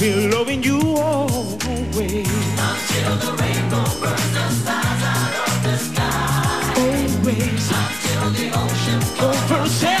be loving you always. Until the rainbow burns the stars out of the sky. Always. Until the ocean Covers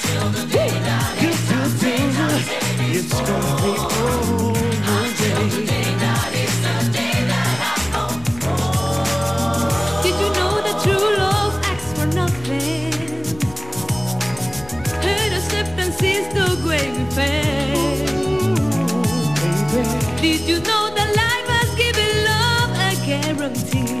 Did you know that life has given love a guarantee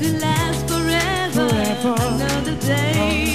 to last forever? Forever. Another day.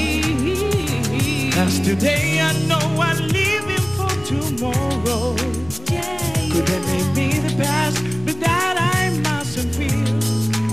As today I know I'm living for tomorrow. Yeah, Could have made me the past, but that I mustn't feel.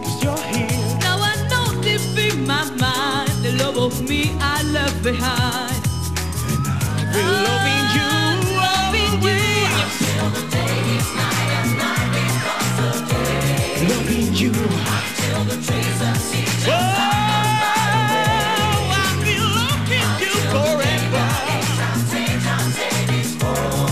Cause you're here. Now I know deep in my mind the love of me I left behind.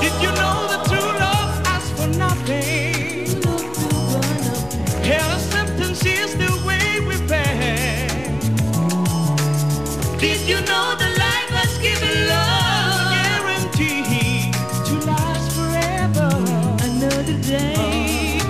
Did you know that true love asks for Another day.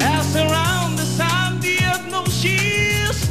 As around the the earth knows she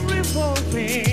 revolving.